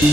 രംഗത്ത്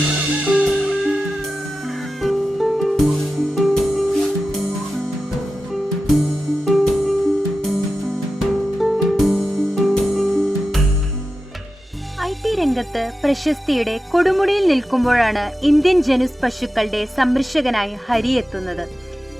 പ്രശസ്തിയുടെ കൊടുമുടിയിൽ നിൽക്കുമ്പോഴാണ് ഇന്ത്യൻ ജനുസ് പശുക്കളുടെ സംരക്ഷകനായി ഹരി എത്തുന്നത്.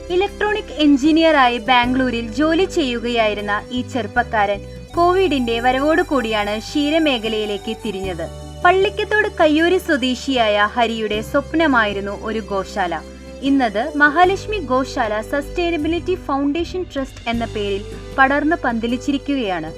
ഇലക്ട്രോണിക് എഞ്ചിനീയറായി ബാംഗ്ലൂരിൽ ജോലി ചെയ്യുകയായിരുന്ന ഈ ചെറുപ്പക്കാരൻ കോവിഡിന്റെ വരവോടു കൂടിയാണ് ക്ഷീരമേഖലയിലേക്ക് തിരിഞ്ഞത്. പള്ളിക്കത്തോട് കയ്യൂരി സ്വദേശിയായ ഹരിയുടെ സ്വപ്നമായിരുന്നു ഒരു ഗോശാല. ഇന്നത് Mahalakshmi Goshala sustainability foundation trust എന്ന പേരിൽ പടർന്നു പന്തലിച്ചിരിക്കുകയാണ്.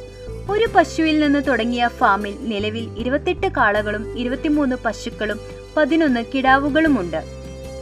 ഒരു പശുവിൽ നിന്ന് തുടങ്ങിയ ഫാമിൽ നിലവിൽ ഇരുപത്തെട്ട് കാളകളും ഇരുപത്തിമൂന്ന് പശുക്കളും പതിനൊന്ന് കിടാവുകളുമുണ്ട്.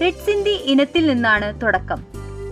റെഡ് ഇനത്തിൽ നിന്നാണ് തുടക്കം.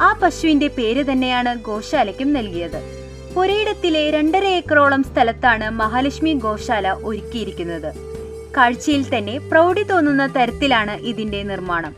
ആ പശുവിന്റെ പേര് തന്നെയാണ് ഗോശാലയ്ക്കും നൽകിയത്. പുരയിടത്തിലെ രണ്ടര ഏക്കറോളം സ്ഥലത്താണ് മഹാലക്ഷ്മി ഗോശാല ഒരുക്കിയിരിക്കുന്നത്. കാഴ്ചയിൽ തന്നെ പ്രൗഢി തോന്നുന്ന തരത്തിലാണ് ഇതിന്റെ നിർമ്മാണം.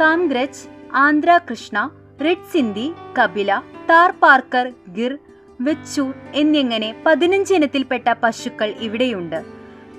കാംഗ്രജ് ആന്ധ്ര കൃഷ്ണ റെഡ് സിന്ധി കപില താർ പാർക്കർ ഗിർ വെച്ചൂർ എന്നിങ്ങനെ പതിനഞ്ചിനത്തിൽപ്പെട്ട പശുക്കൾ ഇവിടെയുണ്ട്.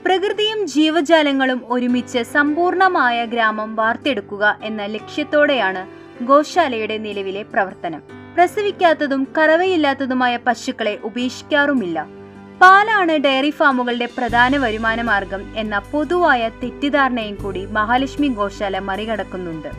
പ്രകൃതിയും ജീവജാലങ്ങളും ഒരുമിച്ച് സമ്പൂർണമായ ഗ്രാമം വാർത്തെടുക്കുക എന്ന ലക്ഷ്യത്തോടെയാണ് ഗോശാലയുടെ നിലവിലെ പ്രവർത്തനം. പ്രസവിക്കാത്തതും കറവയില്ലാത്തതുമായ പശുക്കളെ ഉപേക്ഷിക്കാറുമില്ല. പാലാണ് ഡയറി ഫാമുകളുടെ പ്രധാന വരുമാന മാർഗം എന്ന പൊതുവായ തെറ്റിദ്ധാരണയും കൂടി മഹാലക്ഷ്മി ഗോശാല മറികടക്കുന്നുണ്ട്.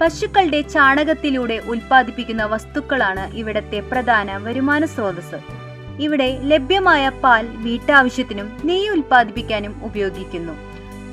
പശുക്കളുടെ ചാണകത്തിലൂടെ ഉൽപ്പാദിപ്പിക്കുന്ന വസ്തുക്കളാണ് ഇവിടത്തെ പ്രധാന വരുമാന സ്രോതസ് ഇവിടെ ലഭ്യമായ പാൽ വീട്ടാവശ്യത്തിനും നെയ്യ് ഉൽപ്പാദിപ്പിക്കാനും ഉപയോഗിക്കുന്നു.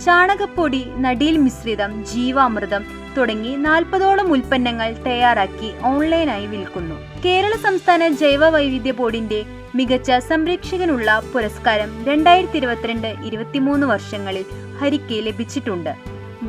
ചാണകപ്പൊടി നടീൽ മിശ്രിതം ജീവാമൃതം തുടങ്ങി നാൽപ്പതോളം ഉൽപ്പന്നങ്ങൾ തയ്യാറാക്കി ഓൺലൈനായി വിൽക്കുന്നു. കേരള സംസ്ഥാന ജൈവ വൈവിധ്യ ബോർഡിന്റെ മികച്ച സംരക്ഷകനുള്ള പുരസ്കാരം രണ്ടായിരത്തി ഇരുപത്തിരണ്ട് ഇരുപത്തിമൂന്ന് വർഷങ്ങളിൽ ഹരിക്ക് ലഭിച്ചിട്ടുണ്ട്.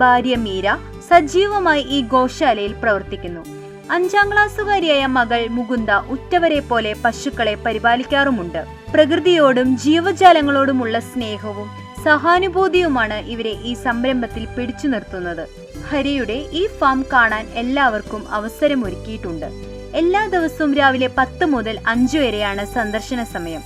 ഭാര്യ മീര സജീവമായി ഈ ഗോശാലയിൽ പ്രവർത്തിക്കുന്നു. അഞ്ചാം ക്ലാസ്സുകാരിയായ മകൾ മുകുന്ദ ഉറ്റവരെ പോലെ പശുക്കളെ പരിപാലിക്കാറുമുണ്ട്. പ്രകൃതിയോടും ജീവജാലങ്ങളോടുമുള്ള സ്നേഹവും സഹാനുഭൂതിയുമാണ് ഇവരെ ഈ സംരംഭത്തിൽ പിടിച്ചു നിർത്തുന്നത്. ഹരിയുടെ ഈ ഫാം കാണാൻ എല്ലാവർക്കും അവസരമൊരുക്കിയിട്ടുണ്ട്. എല്ലാ ദിവസവും രാവിലെ പത്ത് മുതൽ അഞ്ചു വരെയാണ് സന്ദർശന സമയം.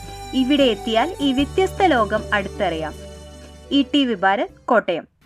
ഇവിടെ എത്തിയാൽ ഈ വ്യത്യസ്ത ലോകം അടുത്തറിയാം. E T Kottayam.